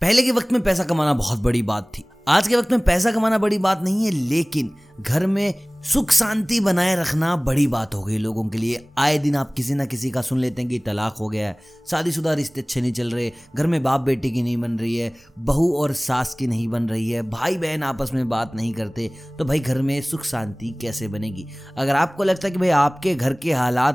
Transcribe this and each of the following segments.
पहले के वक्त में पैसा कमाना बहुत बड़ी बात थी। आज के वक्त में पैसा कमाना बड़ी बात नहीं है, लेकिन घर में सुख शांति बनाए रखना बड़ी बात हो गई लोगों के लिए। आए दिन आप किसी ना किसी का सुन लेते हैं कि तलाक हो गया है। शादीशुदा रिश्ते अच्छे नहीं चल रहे, घर में बाप बेटी की नहीं बन रही है, बहू और सास की नहीं बन रही है, भाई बहन आपस में बात नहीं करते तो भाई घर में सुख शांति कैसे बनेगी? अगर आपको लगता है कि भाई आपके घर के हालात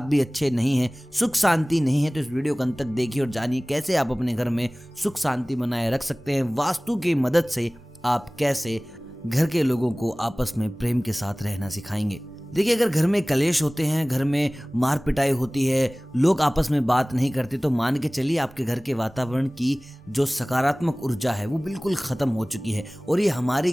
भी अच्छे नहीं हैं, सुख शांति नहीं है तो इस वीडियो को अंत तक देखिए और जानिए कैसे आप अपने घर में सुख शांति बनाए रख सकते हैं, वास्तु की मदद से आप कैसे घर के लोगों को आपस में प्रेम के साथ रहना सिखाएँगे। देखिए, अगर घर में कलेश होते हैं, घर में मार पिटाई होती है, लोग आपस में बात नहीं करते तो मान के चलिए आपके घर के वातावरण की जो सकारात्मक ऊर्जा है, वो बिल्कुल ख़त्म हो चुकी है और ये हमारी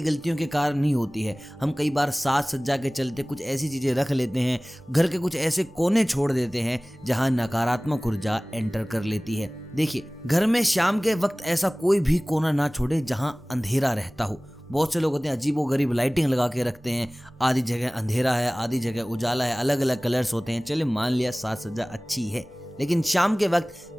गलतियों के कारण नहीं होती है। हम कई बार साथ सज्जा के चलते कुछ ऐसी चीज़ें रख लेते हैं, घर के कुछ ऐसे कोने छोड़ देते हैं, जहाँ नकारात्मक ऊर्जा एंटर कर लेती है। देखिए, घर में शाम के वक्त ऐसा कोई भी कोना ना छोड़े जहाँ अंधेरा रहता हो। बहुत से लोग होते हैं, अजीबो गरीब लाइटिंग लगा के रखते हैं। आधी जगह अंधेरा है, आधी जगह उजाला है अलग अलग कलर्स होते हैं। चलिए मान लिया साज सज्जा अच्छी है। लेकिन शाम के वक्त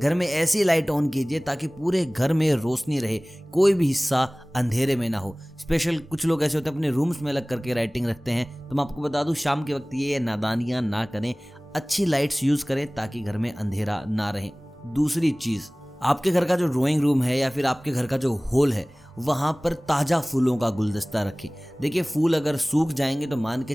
घर में ऐसी लाइट ऑन कीजिए ताकि पूरे घर में रोशनी रहे, कोई भी हिस्सा अंधेरे में ना हो। स्पेशल कुछ लोग ऐसे होते हैं, अपने रूम्स में अलग करके लाइटिंग रखते हैं। तो मैं आपको बता दूँ, शाम के वक्त ये नादानियाँ ना करें, अच्छी लाइट्स यूज़ करें ताकि घर में अंधेरा ना रहे। दूसरी चीज़, आपके घर का जो ड्राइंग रूम है या फिर आपके घर का जो हॉल है वहाँ पर ताज़ा फूलों का गुलदस्ता रखें। देखिए, फूल अगर सूख जाएँगे तो मान के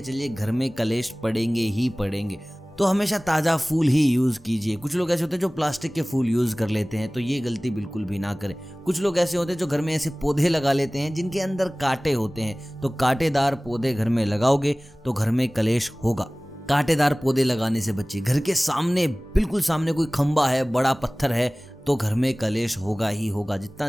चलिए घर में कलेश पड़ेंगे ही पड़ेंगे। तो हमेशा ताज़ा फूल ही यूज़ कीजिए। कुछ लोग ऐसे होते हैं जो प्लास्टिक के फूल यूज़ कर लेते हैं तो ये गलती बिल्कुल भी ना करें। कुछ लोग ऐसे होते हैं जो घर में ऐसे पौधे लगा लेते हैं जिनके अंदर कांटे होते हैं। तो कांटेदार पौधे घर में लगाओगे तो घर में कलेश होगा। कांटेदार पौधे लगाने से बचिए। घर के सामने, बिल्कुल सामने कोई खंबा है, बड़ा पत्थर है तो घर में कलेश होगा ही होगा। जितना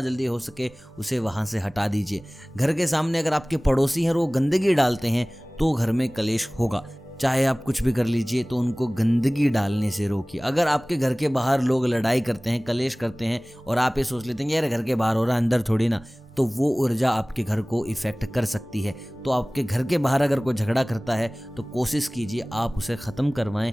जल्दी हो सके उसे वहाँ से हटा दीजिए। घर के सामने अगर आपके पड़ोसी हैं वो गंदगी डालते हैं तो घर में कलेश होगा। चाहे आप कुछ भी कर लीजिए तो उनको गंदगी डालने से रोकिए। अगर आपके घर के बाहर लोग लड़ाई करते हैं, कलेश करते हैं, और आप ये सोच लेते हैं यार घर के बाहर हो रहा है, अंदर थोड़ी ना तो वो ऊर्जा आपके घर को इफ़ेक्ट कर सकती है। तो आपके घर के बाहर अगर कोई झगड़ा करता है तो कोशिश कीजिए आप उसे ख़त्म करवाएँ।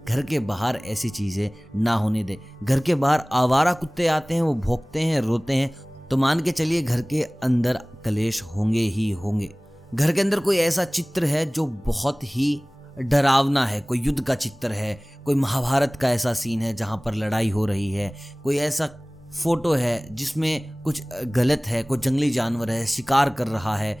घर के बाहर ऐसी चीज़ें ना होने दें। घर के बाहर आवारा कुत्ते आते हैं, वो भोंकते हैं, रोते हैं। तो मान के चलिए घर के अंदर कलेश होंगे ही होंगे। घर के अंदर कोई ऐसा चित्र है जो बहुत ही डरावना है, कोई युद्ध का चित्र है, कोई महाभारत का ऐसा सीन है जहाँ पर लड़ाई हो रही है, कोई ऐसा फ़ोटो है जिसमें कुछ गलत है, कोई जंगली जानवर है, शिकार कर रहा है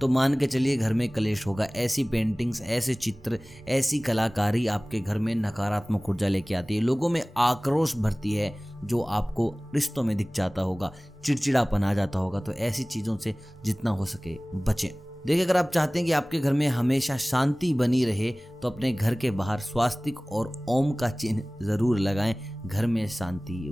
तो मान के चलिए घर में कलेश होगा। ऐसी पेंटिंग्स ऐसे चित्र, ऐसी कलाकारी आपके घर में नकारात्मक ऊर्जा लेके आती है। लोगों में आक्रोश भरती है, जो आपको रिश्तों में दिख जाता होगा, चिड़चिड़ापन आ जाता होगा तो ऐसी चीज़ों से जितना हो सके बचें। देखिए, अगर आप चाहते हैं कि आपके घर में हमेशा शांति बनी रहे तो अपने घर के बाहर स्वास्तिक और ओम का चिन्ह ज़रूर लगाएँ। घर में शांति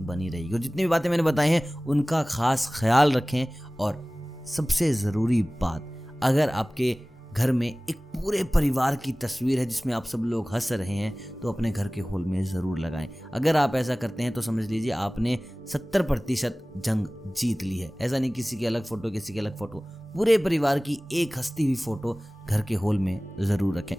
बनी रहेगी। और जितनी भी बातें मैंने बताई हैं, उनका खास ख्याल रखें। और सबसे ज़रूरी बात, अगर आपके घर में एक पूरे परिवार की तस्वीर है जिसमें आप सब लोग हंस रहे हैं तो अपने घर के हॉल में ज़रूर लगाएँ। अगर आप ऐसा करते हैं तो समझ लीजिए आपने सत्तर प्रतिशत जंग जीत ली है। ऐसा नहीं किसी की अलग फ़ोटो, किसी की अलग फ़ोटो। पूरे परिवार की एक हंसती हुई फ़ोटो घर के हॉल में ज़रूर रखें।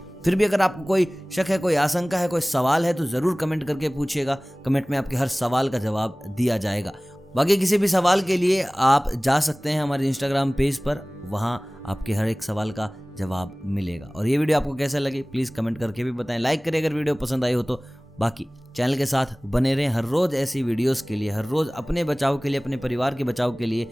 फिर भी अगर आपको कोई शक है, कोई आशंका है, कोई सवाल है तो ज़रूर कमेंट करके पूछिएगा। कमेंट में आपके हर सवाल का जवाब दिया जाएगा। बाकी किसी भी सवाल के लिए आप जा सकते हैं हमारे इंस्टाग्राम पेज पर। वहाँ आपके हर एक सवाल का जवाब मिलेगा। और ये वीडियो आपको कैसा लगे प्लीज़ कमेंट करके भी बताएँ। लाइक करें अगर वीडियो पसंद आई हो तो। बाकी चैनल के साथ बने रहें हर रोज़ ऐसी वीडियोस के लिए, हर रोज़ अपने बचाव के लिए, अपने परिवार के बचाव के लिए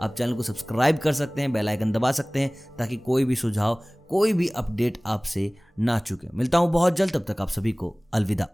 आप चैनल को सब्सक्राइब कर सकते हैं बेल आइकन दबा सकते हैं, ताकि कोई भी सुझाव, कोई भी अपडेट आपसे ना चुके। मिलता हूँ बहुत जल्द, तब तक आप सभी को अलविदा।